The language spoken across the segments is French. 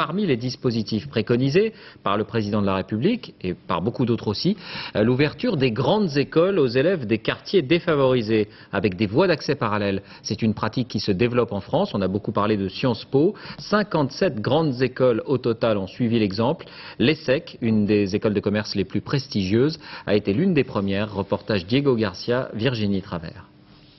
parmi les dispositifs préconisés par le président de la République et par beaucoup d'autres aussi, euh, l'ouverture des grandes écoles aux élèves des quartiers défavorisés avec des voies d'accès parallèles. C'est une pratique qui se développe en France. On a beaucoup parlé de Sciences Po. 57 grandes écoles au total ont suivi l'exemple. L'ESSEC, une des écoles de commerce les plus prestigieuses, a été l'une des premières. Reportage Diego Garcia, Virginie Travers.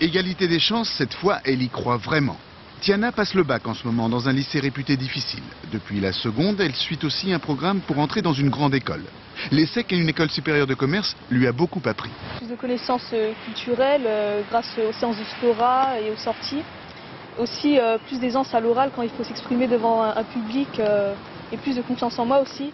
Égalité des chances, cette fois, elle y croit vraiment. Tiana passe le bac en ce moment dans un lycée réputé difficile. Depuis la seconde, elle suit aussi un programme pour entrer dans une grande école. L'ESSEC et une école supérieure de commerce lui a beaucoup appris. Plus de connaissances euh, culturelles euh, grâce aux séances de et aux sorties. Aussi euh, plus d'aisance à l'oral quand il faut s'exprimer devant un public et plus de confiance en moi aussi.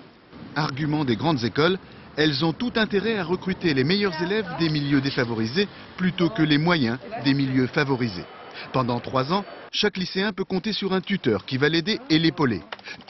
Argument des grandes écoles, elles ont tout intérêt à recruter les meilleurs élèves des milieux défavorisés plutôt que les moyens des milieux favorisés. Pendant trois ans, chaque lycéen peut compter sur un tuteur qui va l'aider et l'épauler.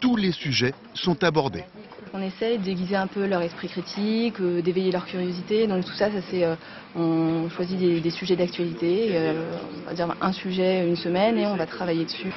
Tous les sujets sont abordés. On essaye d'aiguiser un peu leur esprit critique, euh, d'éveiller leur curiosité. Donc tout ça, ça c'est, euh, on choisit des, des sujets d'actualité, euh, on va dire un sujet une semaine et on va travailler dessus.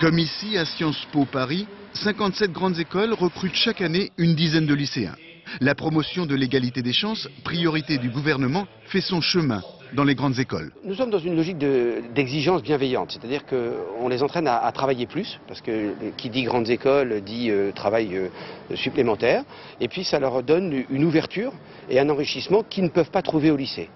Comme ici à Sciences Po Paris, 57 grandes écoles recrutent chaque année une dizaine de lycéens. La promotion de l'égalité des chances, priorité du gouvernement, fait son chemin dans les grandes écoles. Nous sommes dans une logique d'exigence bienveillante, c'est-à-dire qu'on les entraîne à, à, travailler plus, parce que qui dit grandes écoles dit euh, travail euh, supplémentaire, et puis ça leur donne une ouverture et un enrichissement qu'ils ne peuvent pas trouver au lycée.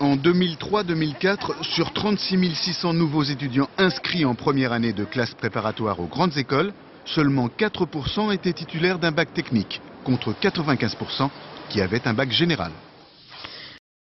En 2003-2004, sur 36 600 nouveaux étudiants inscrits en première année de classe préparatoire aux grandes écoles, seulement 4% étaient titulaires d'un bac technique, contre 95% qui avaient un bac général.